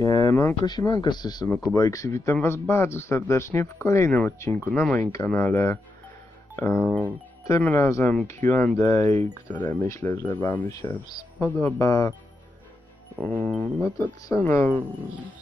Siemanko, siemanko, z tej strony Kuba X i witam was bardzo serdecznie w kolejnym odcinku na moim kanale. E, tym razem Q&A, które myślę, że wam się spodoba. Mm, no to co, no,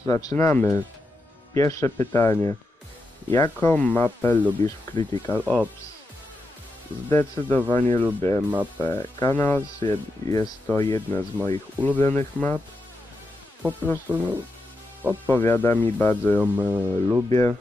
zaczynamy. Pierwsze pytanie. Jaką mapę lubisz w Critical Ops? Zdecydowanie lubię mapę Canals, jest to jedna z moich ulubionych map po prostu no, odpowiada mi, bardzo ją e, lubię.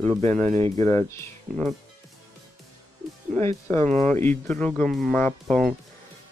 Lubię na niej grać. No, no i co, no i drugą mapą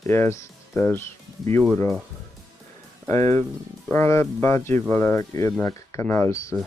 jest też biuro. E, ale bardziej wolę jednak kanalsy.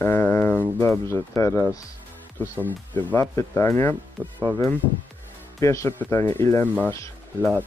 E, dobrze, teraz tu są dwa pytania, odpowiem. Pierwsze pytanie, ile masz lat?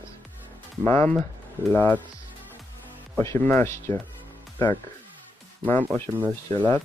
Mam lat 18. Tak. Mam 18 lat,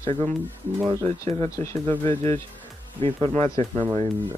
z czego możecie raczej się dowiedzieć w informacjach na moim e,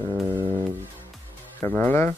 kanale.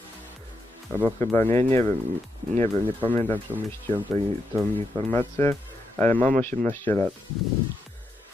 Albo chyba nie, nie wiem, nie wiem, nie pamiętam czy umieściłem to, tą informację, ale mam 18 lat.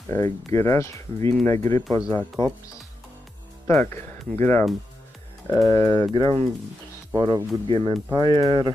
E, grasz w inne gry poza Cops? Tak, gram. E, gram sporo w Good Game Empire.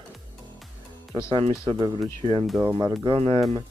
Czasami sobie wróciłem do Margonem,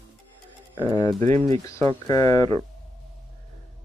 e, Dream League Soccer,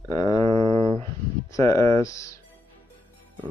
e, CS, e,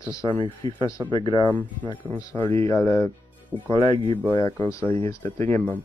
czasami FIFA sobie gram na konsoli, ale u kolegi, bo ja konsoli niestety nie mam.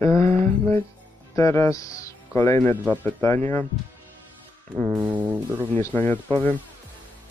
E, no i teraz kolejne dwa pytania. Mm, również na nie odpowiem.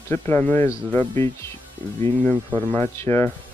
Czy planujesz zrobić w innym formacie e,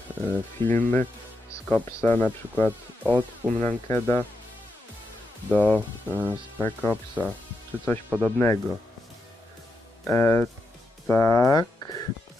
filmy z Kopsa, na przykład od Unrankeda do e, Spec Opsa, czy coś podobnego? E, tak.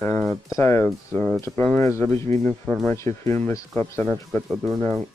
E, Cając, e, czy planujesz zrobić w innym formacie filmy z Kopsa, na przykład od,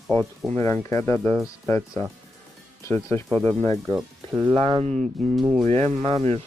od Unrankeda do Speca? Czy coś podobnego? Planuję, mam już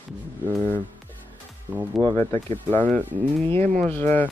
w głowie takie plany. Nie może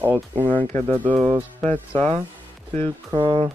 od Unrankeda do Speca, tylko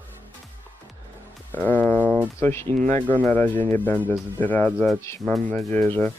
e, coś innego na razie nie będę zdradzać. Mam nadzieję, że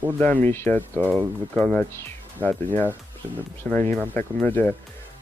uda mi się to wykonać na dniach. Przy, przynajmniej mam taką nadzieję.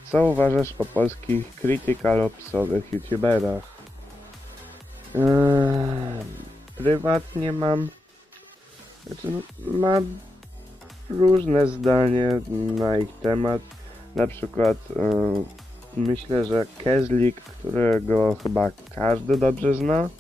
Co uważasz o polskich critical opsowych youtuberach? Eee, prywatnie mam znaczy, no, mam różne zdanie na ich temat. Na przykład e, myślę, że Kezlik, którego chyba każdy dobrze zna,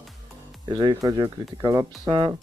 jeżeli chodzi o Critical Opsa,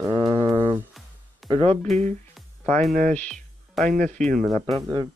e, robi fajne, fajne filmy, naprawdę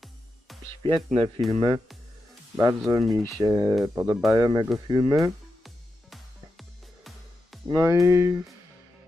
świetne filmy. Bardzo mi się podobają jego filmy. No i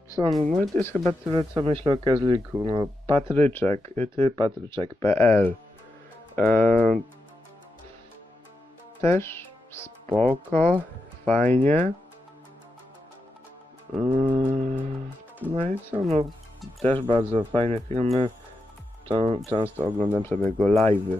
co, no i to jest chyba tyle, co myślę o Kezliku. No, Patryczek, ty patryczek.pl eee, Też spoko, fajnie. Mm, no i co, no, też bardzo fajne filmy. Często oglądam sobie jego live'y.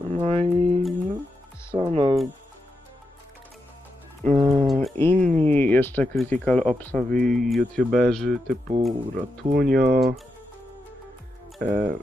No i no, co, no, Yy, Inni jeszcze Critical Opsowi youtuberzy typu Rotunio, e,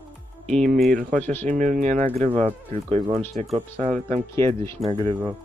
Imir, chociaż Imir nie nagrywa tylko i wyłącznie Kopsa, ale tam kiedyś nagrywał.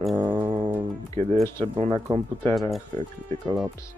E, Kiedy jeszcze był na komputerach e, Critical Ops.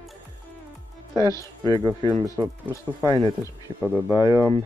Też jego filmy są po prostu fajne, też mi się podobają.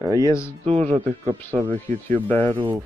E, Jest dużo tych kopsowych youtuberów,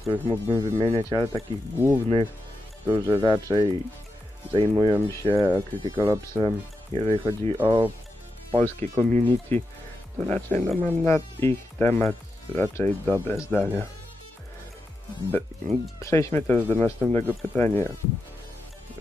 których mógłbym wymieniać, ale takich głównych którzy raczej zajmują się Critical Opsem, jeżeli chodzi o polskie community, to raczej no, mam na ich temat raczej dobre zdania. Be przejdźmy teraz do następnego pytania.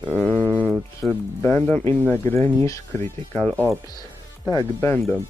Yy, czy będą inne gry niż Critical Ops? Tak, będą.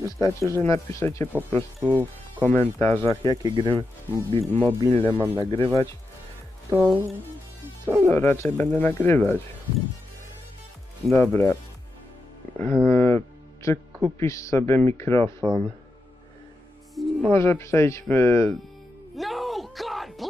Wystarczy, że napiszecie po prostu w komentarzach, jakie gry mobi- mobilne mam nagrywać, to co no, raczej będę nagrywać. Dobra. Eee, czy kupisz sobie mikrofon? Może przejdźmy. No, God,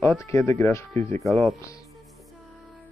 Od kiedy grasz w Critical Ops?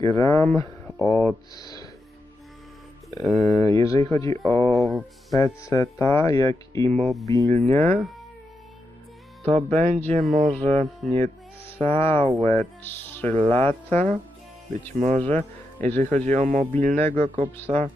Gram od... Yy, jeżeli chodzi o PC, jak i mobilnie, to będzie może niecałe 3 lata, być może. Jeżeli chodzi o mobilnego kopsa,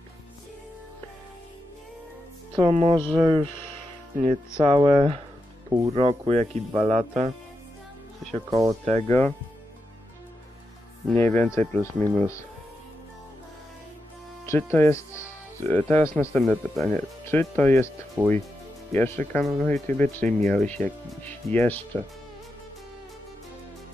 to może już niecałe pół roku, jak i dwa lata. Coś około tego. Mniej więcej plus minus. Czy to jest... Teraz następne pytanie. Czy to jest twój pierwszy kanał na YouTubie, czy miałeś jakiś jeszcze?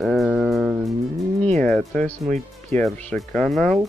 Eee, nie, to jest mój pierwszy kanał.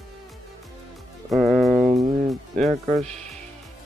Eee, jakoś...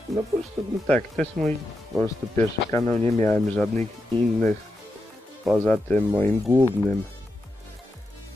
No po prostu, no tak, to jest mój po prostu pierwszy kanał, nie miałem żadnych innych poza tym moim głównym.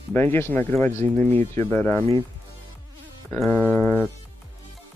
Będziesz nagrywać z innymi youtuberami? Eee,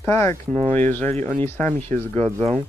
tak, no jeżeli oni sami się zgodzą,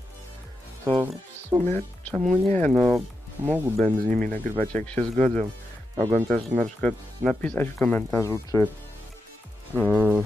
to w sumie czemu nie, no mógłbym z nimi nagrywać jak się zgodzą. Mogą też na przykład napisać w komentarzu, czy eee,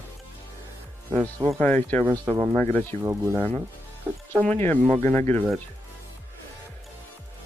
no, słuchaj, chciałbym z tobą nagrać i w ogóle, no to czemu nie, mogę nagrywać.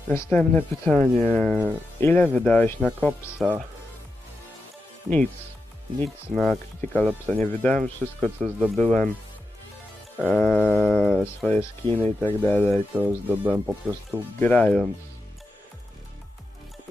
Następne pytanie. Ile wydałeś na Kopsa? Nic. Nic na Critical Opsa nie wydałem. Wszystko co zdobyłem, eee, swoje skiny i tak dalej, to zdobyłem po prostu grając.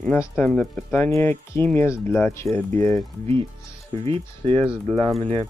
Następne pytanie. Kim jest dla Ciebie widz? Widz jest dla mnie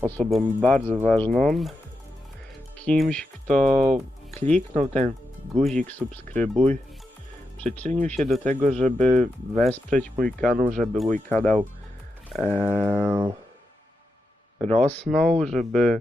osobą bardzo ważną. Kimś, kto kliknął ten guzik subskrybuj, przyczynił się do tego, żeby wesprzeć mój kanał, żeby mój kanał e, rosnął, żeby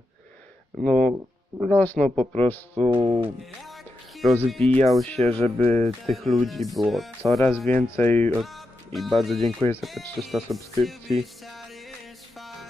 no rosnął po prostu, rozwijał się, żeby tych ludzi było coraz więcej i bardzo dziękuję za te 300 subskrypcji.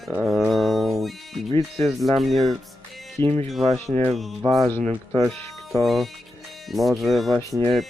E, widz jest dla mnie kimś właśnie ważnym, ktoś, kto może właśnie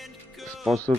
w sposób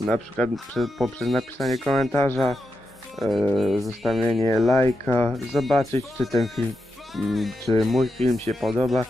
na przykład przy, poprzez napisanie komentarza, e, zostawienie lajka, zobaczyć czy ten film, mm, czy mój film się podoba,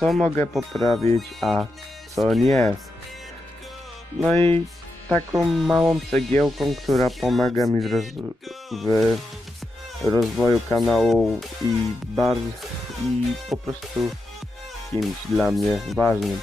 co mogę poprawić, a co nie. No i taką małą cegiełką, która pomaga mi w, w rozwoju kanału i bardzo i po prostu kimś dla mnie ważnym.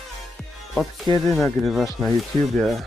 Od kiedy nagrywasz na YouTubie?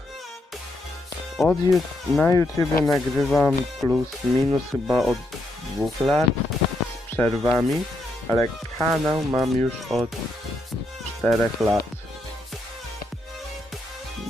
Od na YouTubie nagrywam plus minus chyba od dwóch lat z przerwami, ale kanał mam już od czterech lat.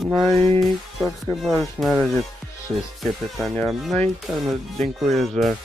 No i to chyba już na razie wszystkie pytania. No i to, no, dziękuję, że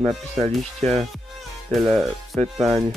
napisaliście tyle pytań.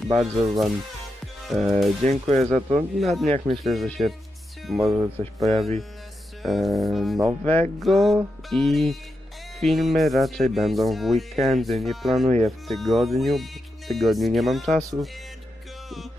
Bardzo Wam e, dziękuję za to. Na dniach myślę, że się może coś pojawi e, nowego i filmy raczej będą w weekendy. Nie planuję w tygodniu, w tygodniu nie mam czasu.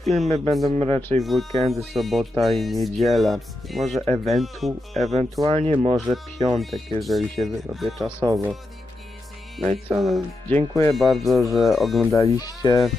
Filmy będą raczej w weekendy, sobota i niedziela. Może ewentu ewentualnie może piątek, jeżeli się wyrobię czasowo. No i co, no, dziękuję bardzo, że oglądaliście.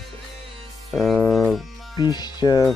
Eee, piszcie,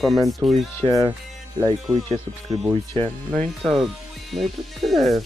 komentujcie, lajkujcie, subskrybujcie. No i co? No i to tyle.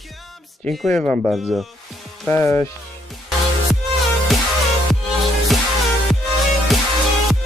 Dziękuję wam bardzo. Cześć.